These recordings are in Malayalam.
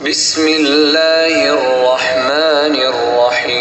بسم الله الرحمن الرحيم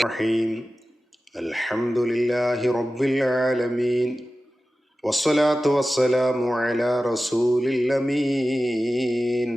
الرحيم الحمد لله رب العالمين والصلاة والسلام على رسول الأمين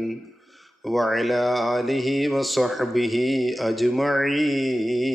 وعلى آله وصحبه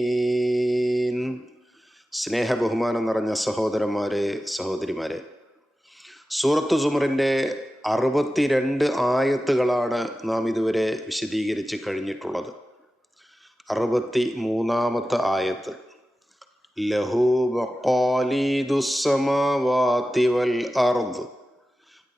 أجمعين സ്നേഹ ബഹുമാനം നിറഞ്ഞ സഹോദരന്മാരെ സഹോദരിമാരെ സൂറത്തു സുമറിൻ്റെ അറുപത്തിരണ്ട് ആയത്തുകളാണ് നാം ഇതുവരെ വിശദീകരിച്ച് കഴിഞ്ഞിട്ടുള്ളത്. അറുപത്തി മൂന്നാമത്തെ ആയത്ത്. ലഹു മഖാലീദുസ്സമാവാതി വൽ അർദ്.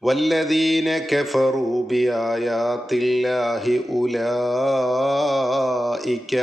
വല്ലദീന കഫറൂ ബിആയാത്തില്ലാഹി ഉലായിക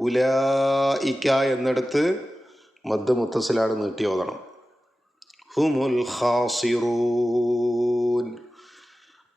ഉലായിക എന്നിടത്ത് മദ് മുത്തസിലാണ് നീട്ടി ഓതണം. ഹുമുൽ ഖാസിറൂൻ.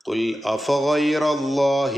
قل أفغير الله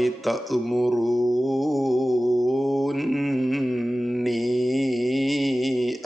تأمروني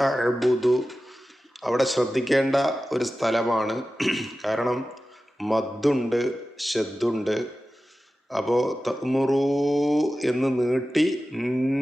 أعبد അവിടെ ശ്രദ്ധിക്കേണ്ട ഒരു സ്ഥലമാണ് കാരണം മദ്ദുണ്ട് ഷദ്ദുണ്ട് അപ്പോൾ തമുറൂ എന്ന് നീട്ടി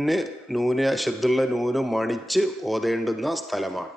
ന് നൂന ഷദ്ദുള്ള നൂന് മണിച്ച് ഓതേണ്ടുന്ന സ്ഥലമാണ്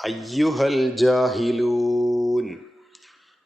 അയ്യുഹൽ ജാഹിലൂൻ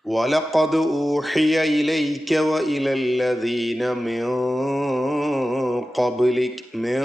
ولقد أوحي إليك وإلى الذين من قبلك من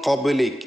قبلك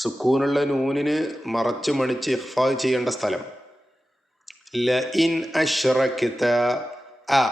സുക്കൂനുള്ള നൂനിന് മറച്ചു മണിച്ച് ഇഹ്ഫാ ചെയ്യേണ്ട സ്ഥലം ല ഇൻ അഷ്റക്ത അ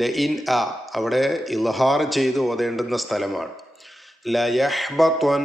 ല ഇൻ അ അവിടെ ഇൽഹാർ ചെയ്ത് ഓതേണ്ടുന്ന സ്ഥലമാണ് ليحبطن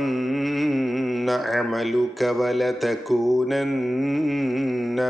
عملك ولتكونن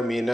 من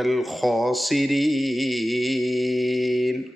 الخاسرين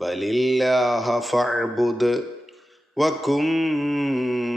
بل الله فاعبد വക്കും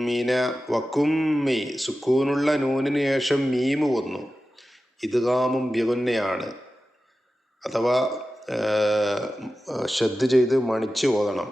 മിന വക്കുമ്മി സുക്കൂനുള്ള നൂനിന് ശേഷം മീമ് വന്നു ഇദ്ഗാമും ബ്യകുന്നയാണ് അഥവാ ശ്രദ്ധ ചെയ്ത് മണിച്ച് ഓതണം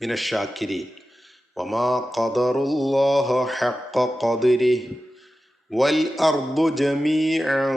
മിനഷാക്കിരി وما قدر الله حق قدره والأرض جميعا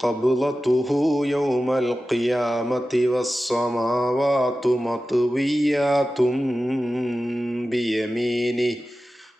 قبضته يوم القيامة والسماوات مطويات بيمينه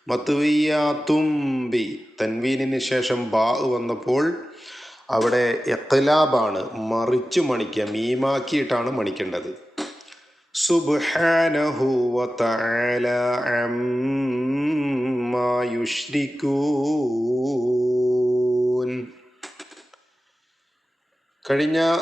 മത്തുവിയാത്തും ബി തൻവീനിന് ശേഷം ബാ വന്നപ്പോൾ അവിടെ എത്തലാബാണ് മറിച്ചു മണിക്കുക മീമാക്കിയിട്ടാണ് മണിക്കേണ്ടത് സുബ്ഹാനഹു വതആല കഴിഞ്ഞ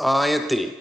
ആയത്തിൽ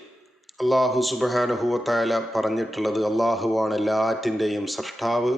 അള്ളാഹു സുബഹാനഹുവത്തായ പറഞ്ഞിട്ടുള്ളത് അള്ളാഹുവാണ് എല്ലാറ്റിന്റെയും സൃഷ്ടാവ്.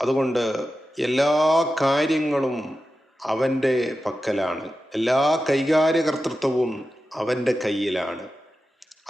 അതുകൊണ്ട് എല്ലാ കാര്യങ്ങളും അവന്റെ പക്കലാണ്. എല്ലാ കൈകാര്യകർത്തൃത്വവും അവന്റെ കയ്യിലാണ്.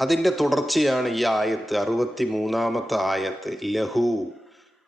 അതിന്റെ തുടർച്ചയാണ് ഈ ആയത്ത് അറുപത്തി മൂന്നാമത്തെ ആയത്ത് ലഹു.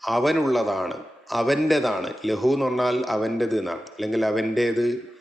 അവനുള്ളതാണ് അവന്റെതാണ്. ലഹു എന്ന് പറഞ്ഞാൽ അവന്റേത് എന്നാണ്. അല്ലെങ്കിൽ അവന്റേത്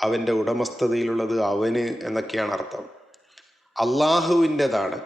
അവന്റെ ഉടമസ്ഥതയിലുള്ളത് അവന് എന്നൊക്കെയാണ് അർത്ഥം. അള്ളാഹുവിന്റെതാണ്.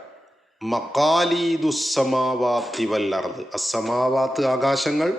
മക്കാലീദുസമാവാത്തി വല്ലർദ്. അസമാവാത്ത് ആകാശങ്ങൾ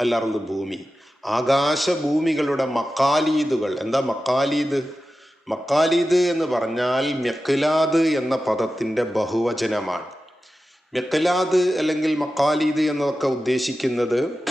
അല്ലർദ് ഭൂമി. ആകാശഭൂമികളുടെ മക്കാലീദുകൾ എന്താ മക്കാലീദ് മക്കാലീദ് എന്ന് പറഞ്ഞാൽ മെക്കലാദ് എന്ന പദത്തിന്റെ ബഹുവചനമാണ്. മെക്കലാദ് അല്ലെങ്കിൽ മക്കാലീദ് എന്നതൊക്കെ ഉദ്ദേശിക്കുന്നത്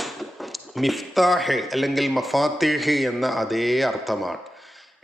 മിഫ്താഹ് അല്ലെങ്കിൽ മഫാത്തേഹ് എന്ന അതേ അർത്ഥമാണ്.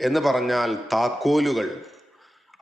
എന്ന് പറഞ്ഞാൽ താക്കോലുകൾ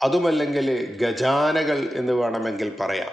അതുമല്ലെങ്കിൽ ഗജാനകൾ എന്ന് വേണമെങ്കിൽ പറയാം.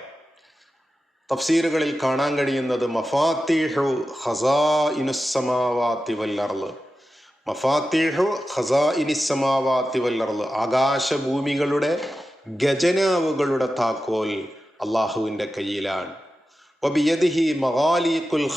തഫ്സീറുകളിൽ കാണാൻ കഴിയുന്നത് മഫാത്തിഹു ഹസാ ഇനുസമാവാത്തി വല്ലർൾ മഫാത്തിഹു ഖസാ ഇനിസമാവാത്തി വല്ലർൾ ആകാശഭൂമികളുടെ ഗജനാവുകളുടെ താക്കോൽ അള്ളാഹുവിന്റെ കയ്യിലാണ്. വബിയദിഹി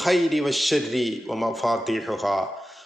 ഖൈരി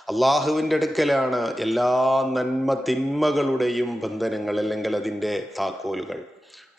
അള്ളാഹുവിന്റെ അടുക്കലാണ് എല്ലാ നന്മ തിന്മകളുടെയും ബന്ധനങ്ങൾ അല്ലെങ്കിൽ അതിന്റെ താക്കോലുകൾ.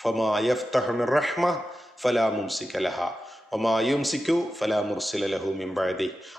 ഫമാ യഫ്തഹു റഹ്മ ഫലാ മുംസിക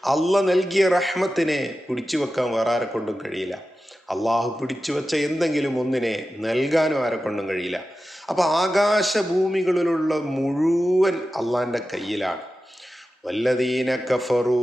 അല്ല നൽകിയ റഹ്മത്തിനെ പിടിച്ചു വെക്കാൻ വേറെ ആരെ കൊണ്ടും കഴിയില്ല. അള്ളാഹു പിടിച്ചു വെച്ച എന്തെങ്കിലും ഒന്നിനെ നൽകാനും ആരെ കൊണ്ടും കഴിയില്ല. അപ്പൊ ആകാശഭൂമികളിലുള്ള മുഴുവൻ അള്ളാന്റെ കയ്യിലാണ്. വല്ലദീന കഫറു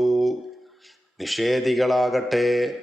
നിഷേധികളാകട്ടെ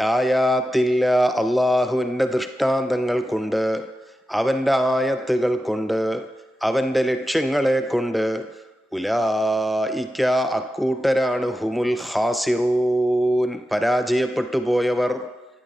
ആയാത്തില്ല അള്ളാഹുവിന്റെ ദൃഷ്ടാന്തങ്ങൾ കൊണ്ട് അവന്റെ ആയത്തുകൾ കൊണ്ട് അവന്റെ ലക്ഷ്യങ്ങളെ കൊണ്ട് ഉലായിക്ക അക്കൂട്ടരാണ് ഹുമുൽ ഹാസിറൂൻ പരാജയപ്പെട്ടു പോയവർ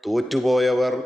തോറ്റുപോയവർ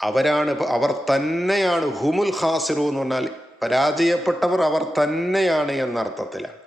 അവരാണ് അവർ തന്നെയാണ്. ഹുമുൽ ഹാസിറു എന്ന് പറഞ്ഞാൽ പരാജയപ്പെട്ടവർ അവർ തന്നെയാണ് എന്നർത്ഥത്തിലാണ്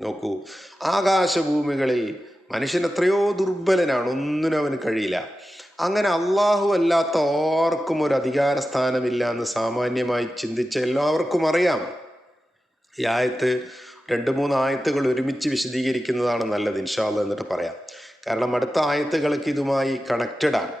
നോക്കൂ ആകാശഭൂമികളിൽ മനുഷ്യൻ എത്രയോ ദുർബലനാണ് ഒന്നിനും അവന് കഴിയില്ല. അങ്ങനെ അള്ളാഹു അല്ലാത്ത ആർക്കും ഒരു അധികാര സ്ഥാനമില്ല എന്ന് സാമാന്യമായി ചിന്തിച്ച എല്ലാവർക്കും അറിയാം. ഈ ആയത്ത് രണ്ട് മൂന്ന് ആയത്തുകൾ ഒരുമിച്ച് വിശദീകരിക്കുന്നതാണ് നല്ലത് ഇൻഷാല്ല എന്നിട്ട് പറയാം. കാരണം അടുത്ത ആയത്തുകൾക്ക് ഇതുമായി കണക്റ്റഡ് ആണ്.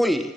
കുൽ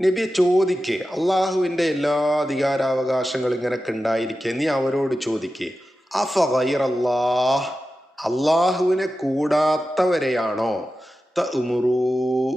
നബിയെ ചോദിക്ക് അള്ളാഹുവിന്റെ എല്ലാ അധികാരാവകാശങ്ങളും ഇങ്ങനൊക്കെ ഉണ്ടായിരിക്കെ നീ അവരോട് ചോദിക്ക് അഫ അള്ളാഹ് അള്ളാഹുവിനെ കൂടാത്തവരെയാണോ? ത ഉമുറൂ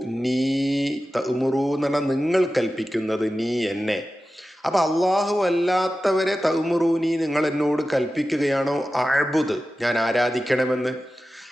നീ ത എന്ന് പറഞ്ഞാൽ നിങ്ങൾ കൽപ്പിക്കുന്നത് നീ എന്നെ. അപ്പൊ അള്ളാഹു അല്ലാത്തവരെ തൗമുറൂനി നിങ്ങൾ എന്നോട് കൽപ്പിക്കുകയാണോ? അഴുത് ഞാൻ ആരാധിക്കണമെന്ന്.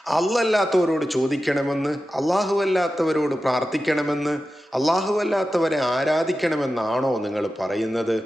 അല്ലല്ലാത്തവരോട് ചോദിക്കണമെന്ന്. അള്ളാഹു അല്ലാത്തവരോട് പ്രാർത്ഥിക്കണമെന്ന്. അള്ളാഹു അല്ലാത്തവരെ ആരാധിക്കണമെന്നാണോ നിങ്ങൾ പറയുന്നത്.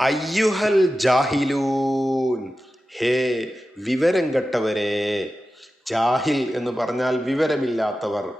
അയ്യുഹൽ ജാഹിലൂൻ. ഹേ വിവരം കെട്ടവരെ. ജാഹിൽ എന്ന് പറഞ്ഞാൽ വിവരമില്ലാത്തവർ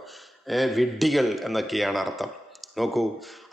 വിഡ്ഢികൾ എന്നൊക്കെയാണ് അർത്ഥം. നോക്കൂ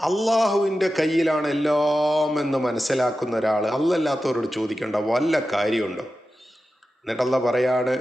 അള്ളാഹുവിന്റെ കയ്യിലാണ് എല്ലാം എന്ന് മനസ്സിലാക്കുന്ന ഒരാൾ അല്ലല്ലാത്തവരോട് ചോദിക്കേണ്ട വല്ല കാര്യമുണ്ടോ? എന്നിട്ട് എന്നിട്ടല്ല പറയാണ്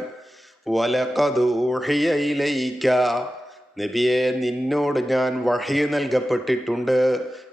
നബിയെ നിന്നോട് ഞാൻ വഹി നൽകപ്പെട്ടിട്ടുണ്ട്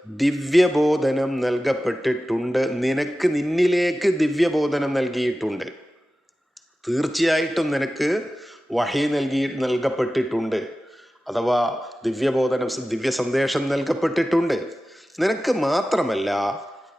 ദിവ്യബോധനം നൽകപ്പെട്ടിട്ടുണ്ട് നിനക്ക് നിന്നിലേക്ക് ദിവ്യബോധനം നൽകിയിട്ടുണ്ട്. തീർച്ചയായിട്ടും നിനക്ക് വഹി നൽകി നൽകപ്പെട്ടിട്ടുണ്ട്. അഥവാ ദിവ്യബോധനം ദിവ്യ സന്ദേശം നൽകപ്പെട്ടിട്ടുണ്ട്. നിനക്ക് മാത്രമല്ല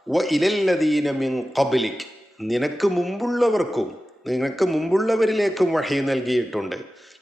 വ ഇലല്ലദീന മിൻ നിനക്ക് മുമ്പുള്ളവർക്കും നിനക്ക് മുമ്പുള്ളവരിലേക്കും വഹി നൽകിയിട്ടുണ്ട്.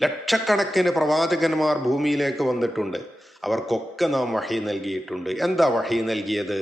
ലക്ഷക്കണക്കിന് പ്രവാചകന്മാർ ഭൂമിയിലേക്ക് വന്നിട്ടുണ്ട്. അവർക്കൊക്കെ നാം വഹി നൽകിയിട്ടുണ്ട്. എന്താ വഹി നൽകിയത്?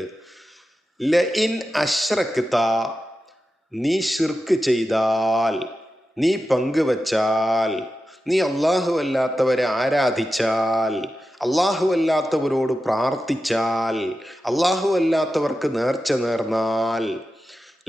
ല ഇൻ അശ്രക്ത നീ ശിർക്ക് ചെയ്താൽ നീ പങ്കുവച്ചാൽ നീ അള്ളാഹു അല്ലാത്തവരെ ആരാധിച്ചാൽ അള്ളാഹു അല്ലാത്തവരോട് പ്രാർത്ഥിച്ചാൽ അള്ളാഹു അല്ലാത്തവർക്ക് നേർച്ച നേർന്നാൽ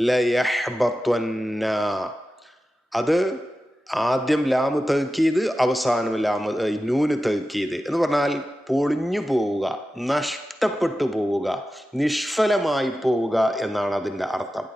ലയഹ്ബത്വന്ന അത് ആദ്യം ലാമ് തേക്കിയത് അവസാനം ലാമ് നൂന് തേക്കിയത് എന്ന് പറഞ്ഞാൽ പൊളിഞ്ഞു പോവുക നഷ്ടപ്പെട്ടു പോവുക നിഷ്ഫലമായി പോവുക എന്നാണ് അതിന്റെ അർത്ഥം.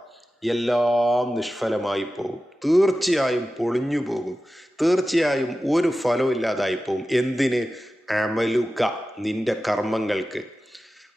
എല്ലാം നിഷ്ഫലമായി പോകും തീർച്ചയായും പൊളിഞ്ഞു പോകും. തീർച്ചയായും ഒരു ഫലവും ഇല്ലാതായി പോകും എന്തിന്? അമലുക നിന്റെ കർമ്മങ്ങൾക്ക്.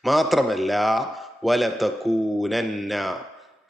മാത്രമല്ല വലതക്കൂനന്ന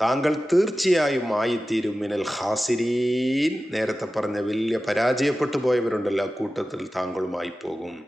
താങ്കൾ തീർച്ചയായും ആയിത്തീരും. മിനൽ ഹാസിരീൻ നേരത്തെ പറഞ്ഞ വലിയ പരാജയപ്പെട്ടു പോയവരുണ്ടല്ലോ കൂട്ടത്തിൽ താങ്കളുമായി പോകും.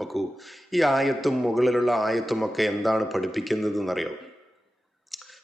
നോക്കൂ ഈ ആയത്തും മുകളിലുള്ള ആയത്തുമൊക്കെ എന്താണ് പഠിപ്പിക്കുന്നത് എന്നറിയോ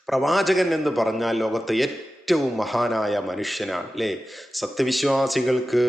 പ്രവാചകൻ എന്ന് പറഞ്ഞാൽ ലോകത്തെ ഏറ്റവും മഹാനായ മനുഷ്യനാണ് അല്ലേ? സത്യവിശ്വാസികൾക്ക്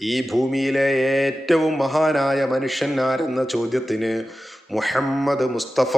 ഈ ഭൂമിയിലെ ഏറ്റവും മഹാനായ മനുഷ്യൻ ആരെന്ന ചോദ്യത്തിന് മുഹമ്മദ് മുസ്തഫ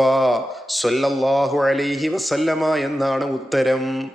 സൊല്ലാഹു അലൈഹി വസല്ലമ എന്നാണ് ഉത്തരം.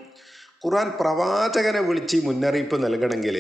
ഖുർആൻ പ്രവാചകനെ വിളിച്ച് മുന്നറിയിപ്പ് നൽകണമെങ്കിൽ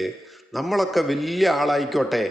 നമ്മളൊക്കെ വലിയ ആളായിക്കോട്ടെ.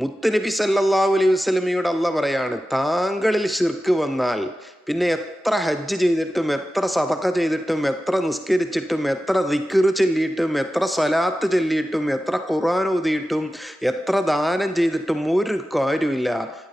മുത്തുനബി സല്ലല്ലാഹു അലൈഹി വസല്ലമയോട് അല്ല പറയാണ് താങ്കളിൽ ശിർക്ക് വന്നാൽ പിന്നെ എത്ര ഹജ്ജ് ചെയ്തിട്ടും എത്ര സതക്ക ചെയ്തിട്ടും എത്ര നിസ്കരിച്ചിട്ടും എത്ര ദിക്കറ് ചൊല്ലിയിട്ടും എത്ര സലാത്ത് ചൊല്ലിയിട്ടും എത്ര ഖുർആൻ ഓതിയിട്ടും എത്ര ദാനം ചെയ്തിട്ടും ഒരു കാര്യമില്ല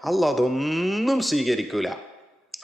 അല്ല അതൊന്നും സ്വീകരിക്കൂല.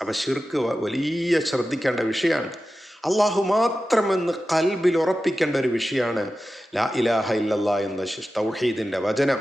അപ്പം ഷിർക്ക് വലിയ ശ്രദ്ധിക്കേണ്ട വിഷയമാണ്. അള്ളാഹു മാത്രമെന്ന് കൽബിൽ ഉറപ്പിക്കേണ്ട ഒരു വിഷയമാണ് ലാ ഇലാഹ ഇല്ലല്ലാ എന്ന തൗഹീദിന്റെ വചനം.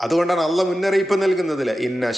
അതുകൊണ്ടാണ് അള്ള മുന്നറിയിപ്പ് നൽകുന്നതിൽ ഇന്ന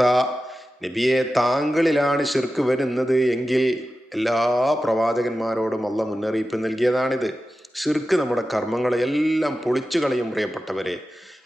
താ. നബിയെ താങ്കളിലാണ് ഷിർക്ക് വരുന്നത് എങ്കിൽ എല്ലാ പ്രവാചകന്മാരോടും അള്ള മുന്നറിയിപ്പ് നൽകിയതാണിത്. ഷിർക്ക് നമ്മുടെ കർമ്മങ്ങളെ എല്ലാം പൊളിച്ചു കളയും പ്രിയപ്പെട്ടവരെ.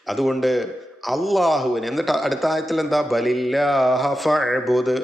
അതുകൊണ്ട് അള്ളാഹുവിന് എന്നിട്ട് അടുത്ത ആയത്തിൽ എന്താ? ബലില്ലാഹ ഫഅ്ബുദ്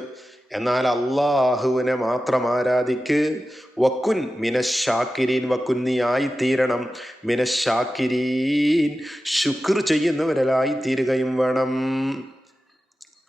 എന്നാൽ അള്ളാഹുവിനെ മാത്രം ആരാധിക്ക്. വക്കുൻ മിനശാക്കിരീൻ വക്കുൻ നീ ആയിത്തീരണം മിനശാക്കിരീൻ ശുക്ർ ചെയ്യുന്നവരലായി തീരുകയും വേണം.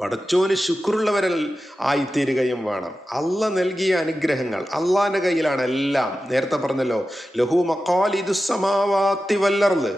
പടച്ചോന് ശുക്രുള്ളവരൽ ആയിത്തീരുകയും വേണം. അല്ല നൽകിയ അനുഗ്രഹങ്ങൾ അള്ളാന്റെ കയ്യിലാണ് എല്ലാം. നേരത്തെ പറഞ്ഞല്ലോ ലഹു മക്കാലിദു സമാവാത്തി വല്ലർന്ന്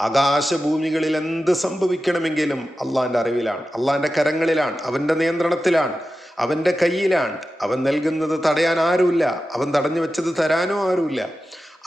ആകാശഭൂമികളിൽ എന്ത് സംഭവിക്കണമെങ്കിലും അള്ളാന്റെ അറിവിലാണ് അള്ളാന്റെ കരങ്ങളിലാണ് അവന്റെ നിയന്ത്രണത്തിലാണ്. അവന്റെ കയ്യിലാണ്. അവൻ നൽകുന്നത് തടയാൻ ആരുമില്ല. അവൻ തടഞ്ഞു വെച്ചത് തരാനോ ആരുമില്ല.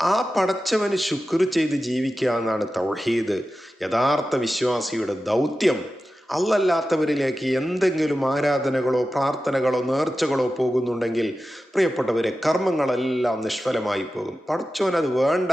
ആ പടച്ചവന് ശുക്ർ ചെയ്ത് ജീവിക്കുക എന്നാണ് തൗഹീദ്. യഥാർത്ഥ വിശ്വാസിയുടെ ദൗത്യം. അല്ലല്ലാത്തവരിലേക്ക് എന്തെങ്കിലും ആരാധനകളോ പ്രാർത്ഥനകളോ നേർച്ചകളോ പോകുന്നുണ്ടെങ്കിൽ പ്രിയപ്പെട്ടവരെ കർമ്മങ്ങളെല്ലാം നിഷ്ഫലമായി പോകും. പടച്ചോൻ അത് വേണ്ട.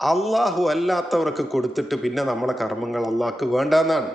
അള്ളാഹു അല്ലാത്തവർക്ക് കൊടുത്തിട്ട് പിന്നെ നമ്മളെ കർമ്മങ്ങൾ അള്ളാഹ്ക്ക് വേണ്ട എന്നാണ്.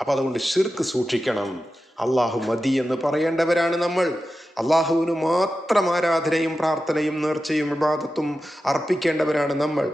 അപ്പം അതുകൊണ്ട് ശിർക്ക് സൂക്ഷിക്കണം. അള്ളാഹു മതി എന്ന് പറയേണ്ടവരാണ് നമ്മൾ. അള്ളാഹുവിന് മാത്രം ആരാധനയും പ്രാർത്ഥനയും നേർച്ചയും വിവാദത്തും അർപ്പിക്കേണ്ടവരാണ് നമ്മൾ.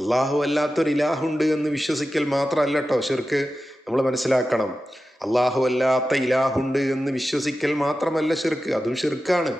അള്ളാഹു അല്ലാത്തൊരു ഇലാഹുണ്ട് എന്ന് വിശ്വസിക്കൽ മാത്രമല്ല കേട്ടോ ഷിർക്ക് നമ്മൾ മനസ്സിലാക്കണം. അള്ളാഹു അല്ലാത്ത ഇലാഹുണ്ട് എന്ന് വിശ്വസിക്കൽ മാത്രമല്ല ഷിർക്ക് അതും ഷിർക്കാണ്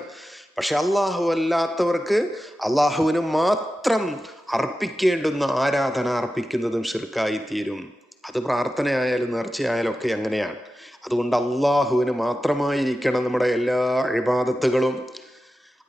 പക്ഷെ അള്ളാഹു അല്ലാത്തവർക്ക് അള്ളാഹുവിന് മാത്രം അർപ്പിക്കേണ്ടുന്ന ആരാധന അർപ്പിക്കുന്നതും ഷിർക്കായിത്തീരും അത് പ്രാർത്ഥനയായാലും നേർച്ചയായാലും ഒക്കെ അങ്ങനെയാണ്. അതുകൊണ്ട് അള്ളാഹുവിന് മാത്രമായിരിക്കണം നമ്മുടെ എല്ലാ അഴിബാദത്തുകളും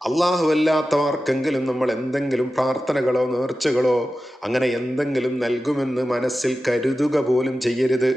അള്ളാഹു അല്ലാത്തവർക്കെങ്കിലും നമ്മൾ എന്തെങ്കിലും പ്രാർത്ഥനകളോ നേർച്ചകളോ അങ്ങനെ എന്തെങ്കിലും നൽകുമെന്ന് മനസ്സിൽ കരുതുക പോലും ചെയ്യരുത്.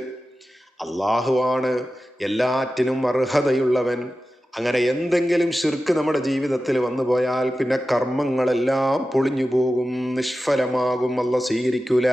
അള്ളാഹുവാണ് എല്ലാറ്റിനും അർഹതയുള്ളവൻ. അങ്ങനെ എന്തെങ്കിലും ശിർക്ക് നമ്മുടെ ജീവിതത്തിൽ വന്നു പോയാൽ പിന്നെ കർമ്മങ്ങളെല്ലാം പൊളിഞ്ഞു പോകും നിഷ്ഫലമാകും അല്ല സ്വീകരിക്കൂല.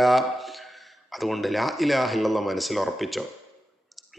അതുകൊണ്ട് ലാ ഇലാഹില്ല മനസ്സിൽ ഉറപ്പിച്ചോ.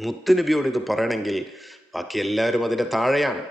മുത്തുനബിയോട് ഇത് പറയണമെങ്കിൽ ബാക്കി എല്ലാവരും അതിന്റെ താഴെയാണ്.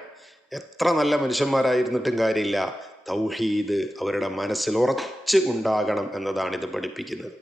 എത്ര നല്ല മനുഷ്യന്മാരായിരുന്നിട്ടും കാര്യമില്ല. തൗഹീദ് അവരുടെ മനസ്സിൽ ഉറച്ച് ഉണ്ടാകണം എന്നതാണ് ഇത് പഠിപ്പിക്കുന്നത്.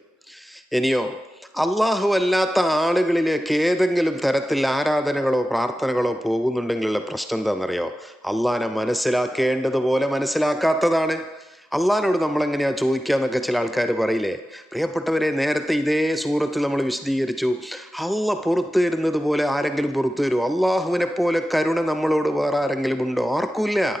ഇനിയോ അള്ളാഹു അല്ലാത്ത ആളുകളിലേക്ക് ഏതെങ്കിലും തരത്തിൽ ആരാധനകളോ പ്രാർത്ഥനകളോ പോകുന്നുണ്ടെങ്കിലുള്ള പ്രശ്നം എന്താണെന്നറിയോ? അള്ളാഹനെ മനസ്സിലാക്കേണ്ടതുപോലെ മനസ്സിലാക്കാത്തതാണ്. അള്ളഹാനോട് നമ്മൾ എങ്ങനെയാ ചോദിക്കാന്നൊക്കെ ചില ആൾക്കാർ പറയില്ലേ? പ്രിയപ്പെട്ടവരെ നേരത്തെ ഇതേ സൂറത്തിൽ നമ്മൾ വിശദീകരിച്ചു. അള്ള പുറത്തു തരുന്നത് പോലെ ആരെങ്കിലും പുറത്തു തരുമോ അള്ളാഹുവിനെ പോലെ കരുണ നമ്മളോട് വേറെ ആരെങ്കിലും ഉണ്ടോ? ആർക്കുമില്ല.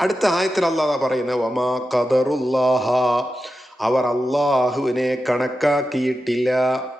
അടുത്ത ആയത്തിൽ അള്ളാഹ പറയുന്നത് വമാ കദറുല്ലാഹ അവർ അള്ളാഹുവിനെ കണക്കാക്കിയിട്ടില്ല.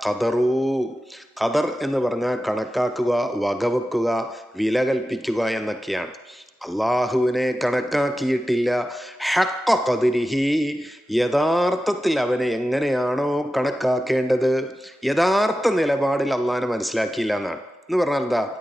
ഖദറു. ഖദർ എന്ന് പറഞ്ഞാൽ കണക്കാക്കുക വകവെക്കുക വില കൽപ്പിക്കുക എന്നൊക്കെയാണ്. അള്ളാഹുവിനെ കണക്കാക്കിയിട്ടില്ല. ഹക്ക കതിരിഹി യഥാർത്ഥത്തിൽ അവനെ എങ്ങനെയാണോ കണക്കാക്കേണ്ടത്? യഥാർത്ഥ നിലപാടിൽ അള്ളാഹിനെ മനസ്സിലാക്കിയില്ല എന്നാണ്. എന്ന് പറഞ്ഞാൽ എന്താ?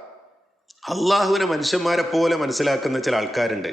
അള്ളാഹുവിനെ മനുഷ്യന്മാരെ പോലെ മനസ്സിലാക്കുന്ന ചില ആൾക്കാരുണ്ട്.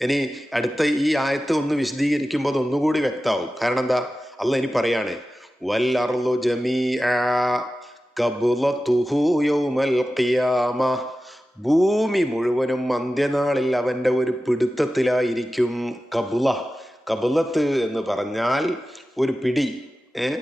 ഇനി അടുത്ത ഈ ആയത്ത് ഒന്ന് വിശദീകരിക്കുമ്പോൾ അത് ഒന്നുകൂടി വ്യക്തമാവും. കാരണം എന്താ? അല്ല ഇനി പറയാണ് വല്ലർലു ജമീഅ ഖബ്ളതുഹു യൗമൽ ഖിയാമ ഭൂമി മുഴുവനും അന്ത്യനാളിൽ അവന്റെ ഒരു പിടുത്തത്തിലായിരിക്കും കബുല. കബുലത്ത് എന്ന് പറഞ്ഞാൽ ഒരു പിടി ഏ?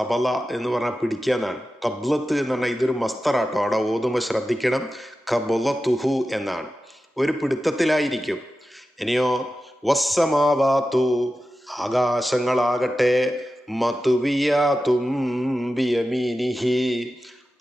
കബല എന്ന് പറഞ്ഞാൽ പിടിക്കുക എന്നാണ്. കബ്ലത്ത് എന്ന് പറഞ്ഞാൽ ഇതൊരു മസ്തറാട്ടോ. അവിടെ ഓതുമ്പോൾ ശ്രദ്ധിക്കണം. കബുലത്തുഹു എന്നാണ്. ഒരു പിടുത്തത്തിലായിരിക്കും. ഇനിയോ വസ്സമാവാത്തു ആകാശങ്ങളാകട്ടെ മതുവിയാതുംബിയമീനിഹി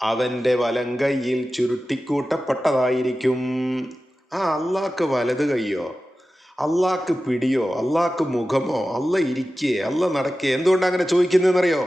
അവന്റെ വലങ്കൈയിൽ ചുരുട്ടിക്കൂട്ടപ്പെട്ടതായിരിക്കും. ആ അള്ളാക്ക് വലത് കൈയോ? അള്ളാക്ക് പിടിയോ? അള്ളാക്ക് മുഖമോ? അല്ല ഇരിക്കേ? അല്ല നടക്കേ? എന്തുകൊണ്ടാണ് അങ്ങനെ ചോദിക്കുന്നതെന്നറിയോ?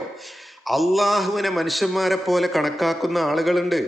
അള്ളാഹുവിനെ മനുഷ്യന്മാരെ പോലെ കണക്കാക്കുന്ന ആളുകളുണ്ട്.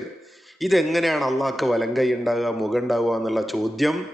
ഇതെങ്ങനെയാണ് അള്ളാഹ്ക്ക് വലങ്കൈ ഉണ്ടാകുക മുഖം ഉണ്ടാവുക എന്നുള്ള ചോദ്യം?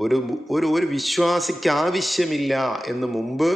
ഒരു ഒരു ഒരു വിശ്വാസിക്ക് ആവശ്യമില്ല എന്ന് മുമ്പ്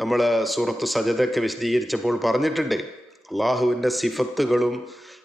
നമ്മൾ സൂറത്ത് സജതൊക്കെ വിശദീകരിച്ചപ്പോൾ പറഞ്ഞിട്ടുണ്ട്. അള്ളാഹുവിന്റെ സിഫത്തുകളും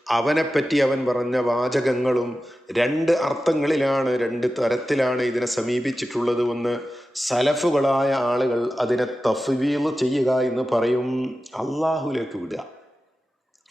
അവനെപ്പറ്റി അവൻ പറഞ്ഞ വാചകങ്ങളും രണ്ട് അർത്ഥങ്ങളിലാണ് രണ്ട് തരത്തിലാണ് ഇതിനെ സമീപിച്ചിട്ടുള്ളത് എന്ന് സലഫുകളായ ആളുകൾ അതിനെ തഫ്വീൽ ചെയ്യുക എന്ന് പറയും. അള്ളാഹുലേക്ക് വിടുക.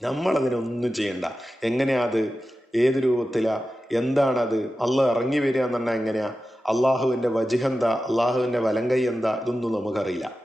നമ്മളതിനൊന്നും ചെയ്യണ്ട. എങ്ങനെയാ അത്? ഏത് രൂപത്തിലാ? എന്താണത്? അള്ള ഇറങ്ങി വരിക എന്ന് പറഞ്ഞാൽ എങ്ങനെയാ? അള്ളാഹുവിന്റെ വജിഹെന്താ അള്ളാഹുവിന്റെ വലങ്കൈ എന്താ? ഇതൊന്നും നമുക്കറിയില്ല.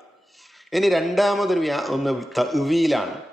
ഇനി രണ്ടാമതൊരു ഒന്ന് തവീലാണ്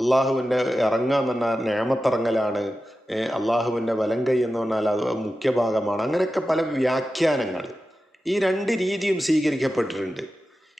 അള്ളാഹുവിന്റെ എന്ന് പറഞ്ഞാൽ നേമത്തിറങ്ങലാണ്. അള്ളാഹുവിന്റെ കൈ എന്ന് പറഞ്ഞാൽ അത് മുഖ്യ ഭാഗമാണ്. അങ്ങനെയൊക്കെ പല വ്യാഖ്യാനങ്ങൾ ഈ രണ്ട് രീതിയും സ്വീകരിക്കപ്പെട്ടിട്ടുണ്ട്.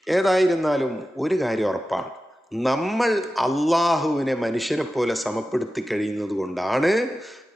ഏതായിരുന്നാലും ഒരു കാര്യം ഉറപ്പാണ്. നമ്മൾ അള്ളാഹുവിനെ മനുഷ്യനെ പോലെ സമപ്പെടുത്തി കഴിയുന്നത് കൊണ്ടാണ്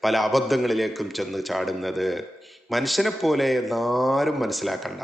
പല അബദ്ധങ്ങളിലേക്കും ചെന്ന് ചാടുന്നത്. മനുഷ്യനെ പോലെ എന്നാരും മനസ്സിലാക്കണ്ട.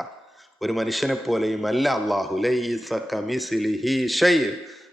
ഒരു മനുഷ്യനെ പോലെയും അല്ല അള്ളാഹു. ലൈസ കമിസിലിഹി ഷൈ.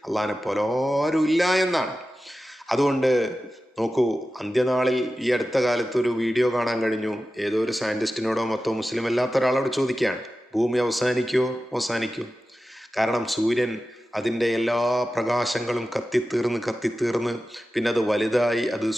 അള്ളാഹിനെ പോലെ ആരും ഇല്ല എന്നാണ്. അതുകൊണ്ട് നോക്കൂ അന്ത്യനാളിൽ ഈ അടുത്ത കാലത്ത് ഒരു വീഡിയോ കാണാൻ കഴിഞ്ഞു. ഏതോ ഒരു സയന്റിസ്റ്റിനോടോ മൊത്തം മുസ്ലിം അല്ലാത്ത ഒരാളോട് ചോദിക്കുകയാണ്. ഭൂമി അവസാനിക്കുമോ അവസാനിക്കും. കാരണം സൂര്യൻ അതിന്റെ എല്ലാ പ്രകാശങ്ങളും കത്തിത്തീർന്ന് കത്തിത്തീർന്ന് പിന്നെ അത് വലുതായി അത്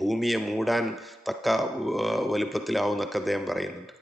ഭൂമിയെ മൂടാൻ തക്ക വലുപ്പത്തിലാവുമെന്നൊക്കെ അദ്ദേഹം പറയുന്നുണ്ട്.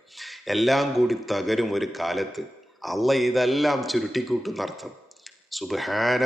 എല്ലാം കൂടി തകരും ഒരു കാലത്ത്. അള്ള ഇതെല്ലാം ചുരുട്ടിക്കൂട്ടുന്നർത്ഥം. സുബ്ഹാന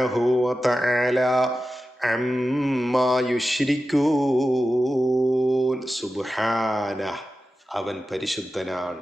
അവൻ പരിശുദ്ധനാണ്.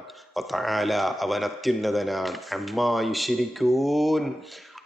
അവൻ അത്യുന്നതനാണ്. അമ്മാ യുശ്രിക്കൂൻ.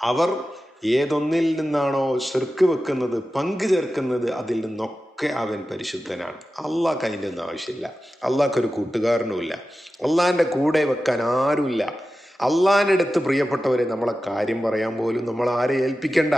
അവർ ഏതൊന്നിൽ നിന്നാണോ ശിർക്ക് വെക്കുന്നത് പങ്കു ചേർക്കുന്നത് അതിൽ നിന്നൊക്കെ അവൻ പരിശുദ്ധനാണ്. അള്ളാഹ് അതിന്റെ ഒന്നും ആവശ്യമില്ല അള്ളാഹ്ക്കൊരു കൂട്ടുകാരനുമില്ല. അള്ളാഹിന്റെ കൂടെ വെക്കാൻ ആരുമില്ല. അള്ളാഹിനടുത്ത് പ്രിയപ്പെട്ടവരെ നമ്മളെ കാര്യം പറയാൻ പോലും നമ്മൾ ആരെ ഏൽപ്പിക്കണ്ട.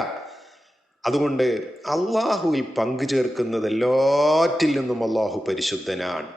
അതുകൊണ്ട് അള്ളാഹുവിൽ പങ്കു ചേർക്കുന്നത് എല്ലാറ്റിൽ നിന്നും അള്ളാഹു പരിശുദ്ധനാണ്.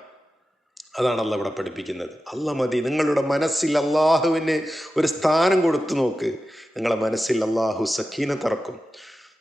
അതാണ് അല്ല ഇവിടെ പഠിപ്പിക്കുന്നത്. അല്ല മതി. നിങ്ങളുടെ മനസ്സിൽ അള്ളാഹുവിന് ഒരു സ്ഥാനം കൊടുത്തു നോക്ക്. നിങ്ങളെ മനസ്സിൽ അള്ളാഹു സഖീന തറക്കും.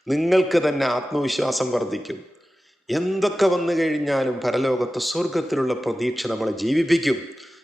നിങ്ങൾക്ക് തന്നെ ആത്മവിശ്വാസം വർദ്ധിക്കും. എന്തൊക്കെ വന്നു കഴിഞ്ഞാലും പരലോകത്ത് സ്വർഗത്തിലുള്ള പ്രതീക്ഷ നമ്മളെ ജീവിപ്പിക്കും.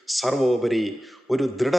സർവോപരി ഒരു ദൃഢ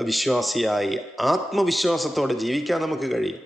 വിശ്വാസിയായി ആത്മവിശ്വാസത്തോടെ ജീവിക്കാൻ നമുക്ക് കഴിയും.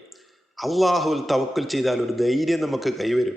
അള്ളാഹുവിൽ തവക്കൽ ചെയ്താൽ ഒരു ധൈര്യം നമുക്ക് കൈവരും.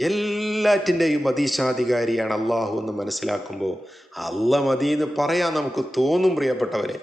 എല്ലാറ്റിന്റെയും മതീശാധികാരിയാണ് അള്ളാഹു എന്ന് മനസ്സിലാക്കുമ്പോൾ അല്ല മതി എന്ന് പറയാൻ നമുക്ക് തോന്നും പ്രിയപ്പെട്ടവരെ.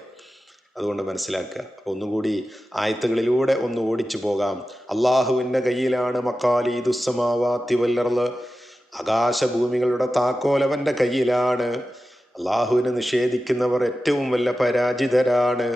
അതുകൊണ്ട് മനസ്സിലാക്കുക. ഒന്നുകൂടി ആയത്തുകളിലൂടെ ഒന്ന് ഓടിച്ചു പോകാം. അള്ളാഹുവിന്റെ കയ്യിലാണ് മക്കാലി ദുസ്സമാവാ തിവല്ലർൾ ആകാശഭൂമികളുടെ താക്കോലവന്റെ കയ്യിലാണ്. അള്ളാഹുവിനെ നിഷേധിക്കുന്നവർ ഏറ്റവും വല്ല പരാജിതരാണ്.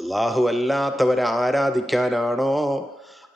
അള്ളാഹു അല്ലാത്തവരെ ആരാധിക്കാനാണോ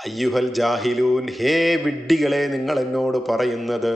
അയ്യുഹൽ ജാഹിലൂൻ. ഹേ വിഡ്ഢികളെ നിങ്ങൾ എന്നോട് പറയുന്നത്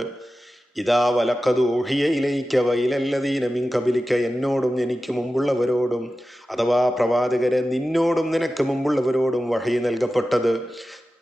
ഇതാ വലക്കത് ഊഹിയയിലേക്ക് വൈലല്ലതീന മിൻ കബിലിക്ക എന്നോടും എനിക്ക് മുമ്പുള്ളവരോടും അഥവാ പ്രവാചകരെ നിന്നോടും നിനക്ക് മുമ്പുള്ളവരോടും വഴി നൽകപ്പെട്ടത്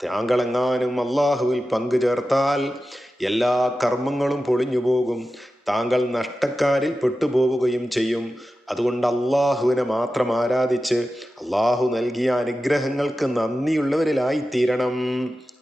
താങ്കളെങ്ങാനും അള്ളാഹുവിൽ പങ്കു ചേർത്താൽ എല്ലാ കർമ്മങ്ങളും പൊളിഞ്ഞു പോകും താങ്കൾ നഷ്ടക്കാരിൽ പെട്ടുപോവുകയും ചെയ്യും. അതുകൊണ്ട് അള്ളാഹുവിനെ മാത്രം ആരാധിച്ച് അള്ളാഹു നൽകിയ അനുഗ്രഹങ്ങൾക്ക് നന്ദിയുള്ളവരിലായി തീരണം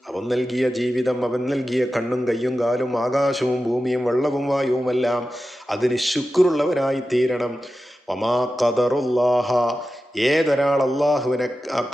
അവൻ നൽകിയ ജീവിതം അവൻ നൽകിയ കണ്ണും കയ്യും കാലും ആകാശവും ഭൂമിയും വെള്ളവും വായുവുമെല്ലാം അതിന് ശുക്രുള്ളവരായി തീരണം വമാ കദറുല്ലാഹ ഏതൊരാൾ അള്ളാഹുവിനെ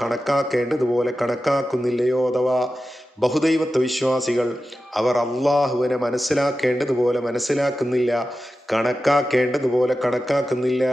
കണക്കാക്കേണ്ടതുപോലെ കണക്കാക്കുന്നില്ലയോ അഥവാ ബഹുദൈവത്വ വിശ്വാസികൾ അവർ അള്ളാഹുവിനെ മനസ്സിലാക്കേണ്ടതുപോലെ മനസ്സിലാക്കുന്നില്ല കണക്കാക്കേണ്ടതുപോലെ കണക്കാക്കുന്നില്ല.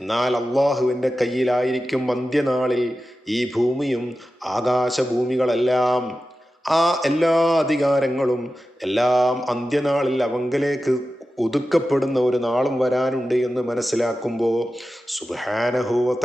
എന്നാൽ അള്ളാഹുവിന്റെ കയ്യിലായിരിക്കും അന്ത്യനാളിൽ ഈ ഭൂമിയും ആകാശഭൂമികളെല്ലാം. ആ എല്ലാ അധികാരങ്ങളും എല്ലാം അന്ത്യനാളിൽ അവങ്കലേക്ക് ഒതുക്കപ്പെടുന്ന ഒരു നാളും വരാനുണ്ട് എന്ന് മനസ്സിലാക്കുമ്പോൾ സുബാനഹുവ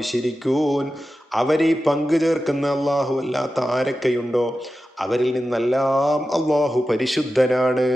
ശരിക്കൂൻ അവരെ പങ്കു ചേർക്കുന്ന അള്ളാഹു അല്ലാത്ത ആരൊക്കെയുണ്ടോ അവരിൽ നിന്നെല്ലാം അള്ളാഹു പരിശുദ്ധനാണ്.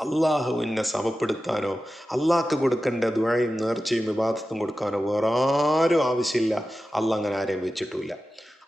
അള്ളാഹുവിനെ സമപ്പെടുത്താനോ അള്ളാഹ്ക്ക് കൊടുക്കേണ്ട ദ്വഴയും നേർച്ചയും വിവാദത്തും കൊടുക്കാനോ വേറെ ആരും ആവശ്യമില്ല. അള്ളാഹ് അങ്ങനെ ആരെയും വെച്ചിട്ടില്ല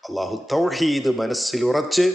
അള്ളാഹു തൗഹീദ് മനസ്സിൽ ഉറച്ച്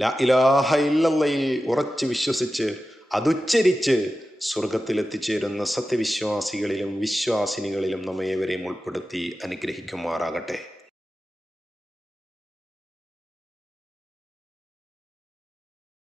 ലാ ഇലാഹ ഇല്ലല്ലയിൽ ഉറച്ച് വിശ്വസിച്ച് അതുച്ചരിച്ച് സ്വർഗത്തിലെത്തിച്ചേരുന്ന സത്യവിശ്വാസികളിലും വിശ്വാസിനികളിലും നമ്മെ ഏവരെയും ഉൾപ്പെടുത്തി അനുഗ്രഹിക്കുമാറാകട്ടെ.